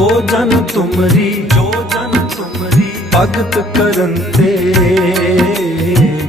ਜੋ ਜਨ ਤੁਮਰੀ, ਜੋ ਜਨ ਤੁਮਰੀ ਭਗਤ ਕਰਨ ਤੇ।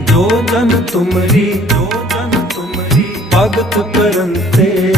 ਜੋ ਜਨ ਤੁਮਰੀ, ਜੋ ਜਨ ਤੁਮਰੀ ਭਗਤ ਕਰਨ ਤੇ।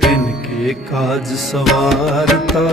ਤਿਨ ਕੇ ਕਾਜ ਸਵਾਰਤਾ,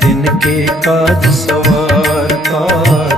ਤਿਨ ਕੇ ਕਾਜ ਸਵਾਰਤਾ,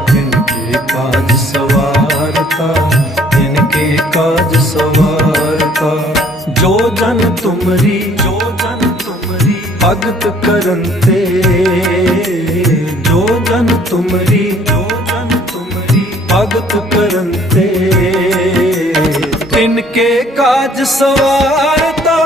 ਤਿਨ ਕੇ ਕਾਜ ਸਵਾਰਤਾ, ਤਿਨ ਕੇ ਕਾਜ ਸਵਾਰਤਾ। ਜੋ ਜਨ ਤੁਮਰੀ ਭਗਤ ਕਰਨ ਤੇ। ਜੋ ਜਨ ਤੁਮਰੀ, ਜੋ ਜਨ ਤੁਮਰੀ ਭਗਤ ਕਰਨ ਤੇ। ਤਿਨ ਕੇ ਕਾਜ ਸਵਾਰਤਾ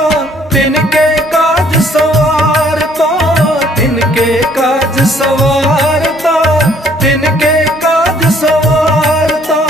ਤਿਨ ਕੇ ਕਾਜ ਸਵਾਰਤਾ ਤਿਨ ਕੇ ਕਾਜ ਸਵਾਰਤਾ ਤਿਨ ਕੇ ਕਾਜ ਸਵਾਰਤਾ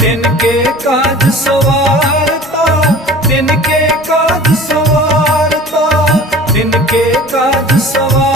ਤਿਨ ਕੇ ਕਾਜ ਸਵਾਰਤਾ ਤਿਨ ਕੇ ਕਾਜ do sol.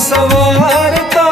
ਸਵਾਰਤਾ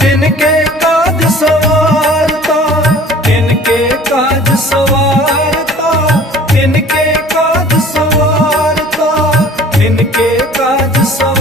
ਤਿਨ ਕੇ ਕਾਜ ਸਵਾਰਤਾ ਤਿਨ ਕੇ ਕਾਜ ਸਵਾਰਤਾ ਤਿਨ ਕੇ ਕਾਜ ਸਵਾਰਤਾ ਤਿਨ ਕੇ ਕਾਜ ਸਵਾਰਤਾ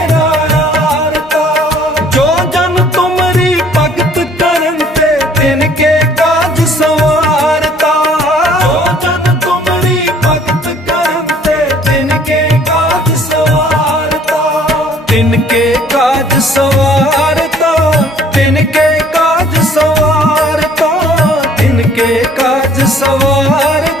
सवार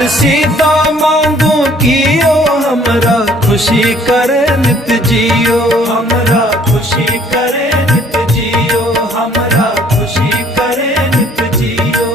दाल सीधा मांगू कियो हमरा खुशी करे नित जियो हमरा खुशी करे नित जियो हमरा खुशी करे नित जियो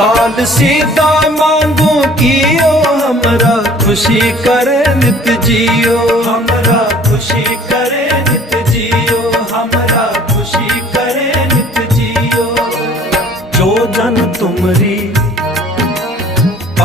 दाल सीधा मांगू कियो हमरा खुशी करे नित जियो हमरा खुशी करे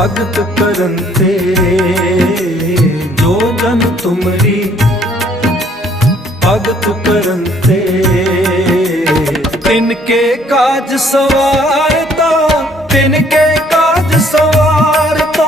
ਭਗਤ ਕਰਨ ਤੇ ਜੋ ਜਨ ਤੁਮਰੀ ਭਗਤ ਕਰਨ ਤੇ ਤਿਨ ਕੇ ਕਾਜ ਸਵਾਰਤਾ ਤਿਨ ਕੇ ਕਾਜ ਸਵਾਰਤਾ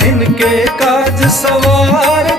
ਤਿਨ ਕੇ ਕਾਜ ਸਵਾਰਤਾ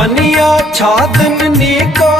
फनिया छातन नीका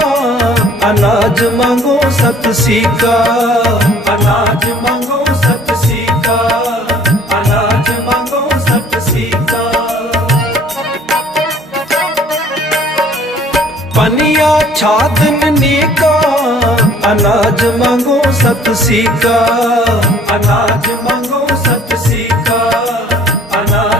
अनाज मांगो सत सीका अनाज मांगो सत सीका अनाज मांगो सत सीका पनिया छातन नीका अनाज मांगो सत सीका अनाज मांगो सत सीका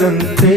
रंते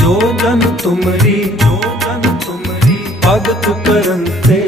जो जन तुमरी जो जन तुमरी भगत करंते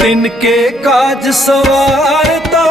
तिनके काज सवारता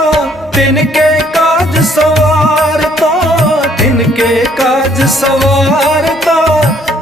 तिनके काज सवारता तिनके काज सवारता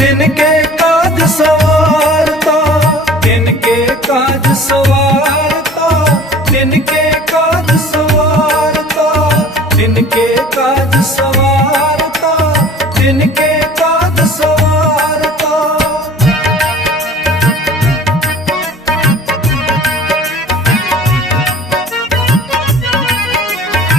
तिनके काज सवार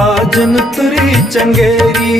ਇੱਕ ਤਾਜਨ ਤੁਰੀ ਚੰਗੇਰੀ।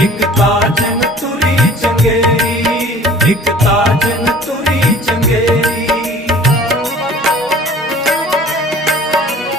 ਇੱਕ ਤਾਜਨ ਤੁਰੀ ਚੰਗੇਰੀ। ਇੱਕ ਤਾਜਨ ਤੁਰੀ ਚੰਗੇਰੀ।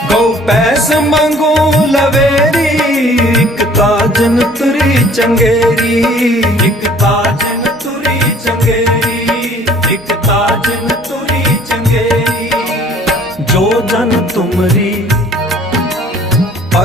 ਗੋ ਪੈਸ ਮੰਗੋ ਲਵੇਰੀ। ਇੱਕ ਤਾਜਨ ਤੁਰੀ ਚੰਗੇਰੀ। ਇੱਕ ਤਾਜਨ ਤੁਰੀ ਚੰਗੇਰੀ। ਇੱਕ ਤਾਜਨ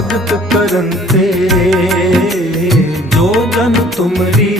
ਲਾਗਤ ਕਰੰਤੇ ਜੋ ਜਨ ਤੁਮਰੀ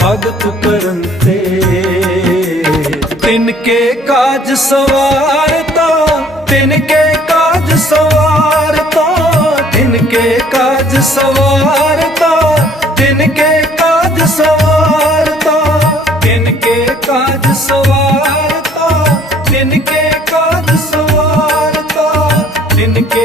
ਭਗਤ ਕਰੰਤੇ ਤਿਨ ਕੇ ਕਾਜ ਸਵਾਰੇ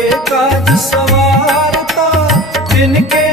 ਕਾਜ ਸਵਾਰਤਾ ਤਿਨ ਕੇ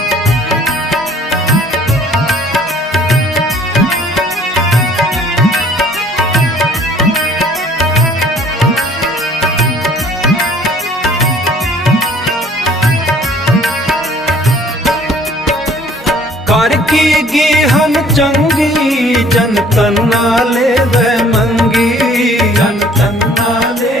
ਤਨ ਨਾਲੇ ਵੈ ਮੰਗੀ। ਜਨ ਤਨ ਨਾਲੇ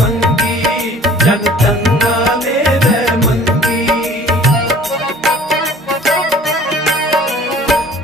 ਮੰਗੀ। ਜਨ ਤਨ ਨਾਲੇ ਵੈ ਮੰਗੀ।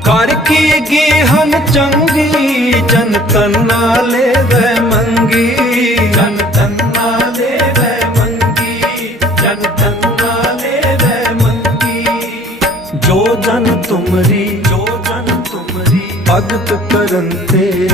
ਕਰ ਚੰਗੀ ਜਨ ਤਨ ਨਾਲੇ ਵੈ ਮੰਗੀ। ਜਨ ਤਨ ਨਾਲੇ ਮੰਗੀ। ਜਨ ਤਨ ਨਾਲੇ ਵੈ ਮੰਗੀ। ਜੋ ਜਨ ਤੁਮਰੀ ਭਗਤ ਕਰਨ ਤੇ।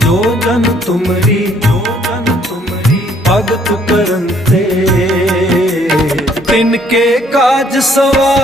ਜੋ ਜਨ ਤੁਮਰੀ, ਜੋ ਜਨ ਤੁਮਰੀ ਭਗਤ ਕਰਨ ਤੇ। ਤਿਨ ਕੇ ਕਾਜ ਸਵਾਰਤਾ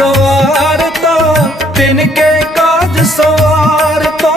ਸਵਾਰਤਾ ਤਿਨ ਕੇ ਕਾਜ ਸਵਾਰਤਾ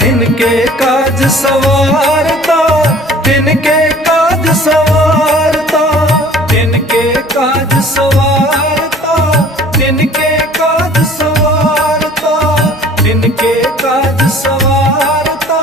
ਤਿਨ ਕੇ ਕਾਜ ਸਵਾਰਤਾ ਤਿਨ ਕੇ ਕਾਜ ਸਵਾਰਤਾ ਤਿਨ ਕੇ ਕਾਜ ਸਵਾਰਤਾ ਤਿਨ ਕੇ ਕਾਜ ਸਵਾਰਤਾ ਤਿਨ ਕੇ ਕਾਜ ਸਵਾਰਤਾ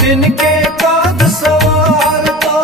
ਤਿਨ ਕੇ ਕਾਜ ਸਵਾਰਤਾ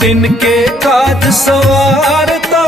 ਤਿਨ ਕੇ ਕਾਜ ਸਵਾਰਤਾ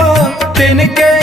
ਤਿਨ ਕੇ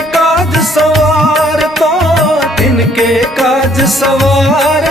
ਕੇ ਕਾਜ ਸਵਾਰ